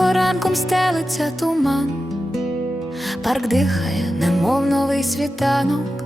Тихо ранком стелиться туман, парк дихає, немов новий світанок,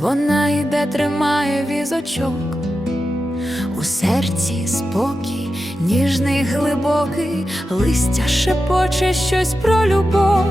вона йде, тримає візочок, у серці спокій, ніжний, глибокий, листя шепоче щось про любов,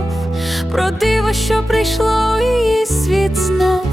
про диво, що прийшло у її світ знов,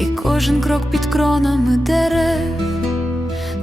і кожен крок під кронами дерев.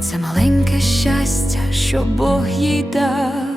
Це маленьке щастя, що Бог їй дав.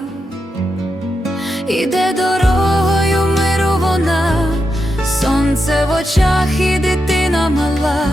Іде дорогою миру вона, сонце в очах і дитина мала,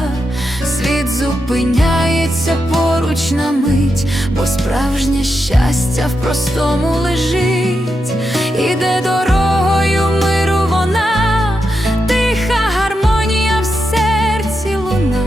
світ зупиняється поруч на мить, бо справжнє щастя в простому лежить, іде дорогою миру вона, тиха гармонія в серці луна,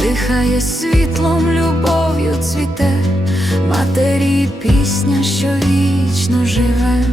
дихає світлом, любов'ю цвіте, матері пісня, що вічно живе.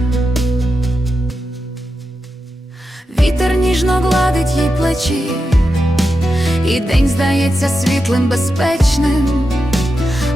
Ніжно гладить їй плечі, і день здається світлим, безпечним.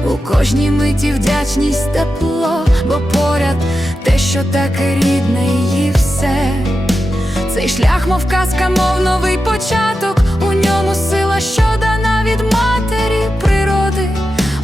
У кожній миті вдячність тепло, бо поряд те, що таке рідне, її все. Цей шлях, мов казка, мов новий початок. У ньому сила, що дана від матері природи.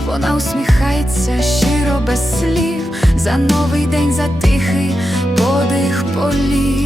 Вона усміхається щиро без слів за новий день, за тихий подих полів.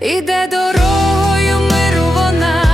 Іде дорогою миру вона,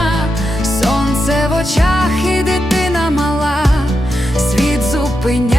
сонце в очах і дитина мала, світ зупиняється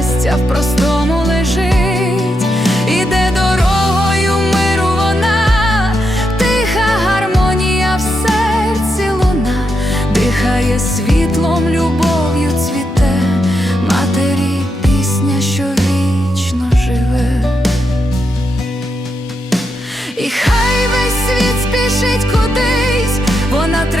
І хай весь світ спішить кудись, вона тримає